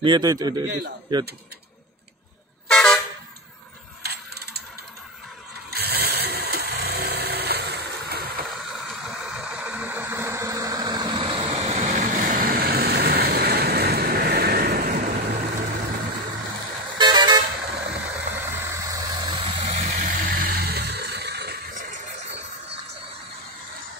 你也对对对对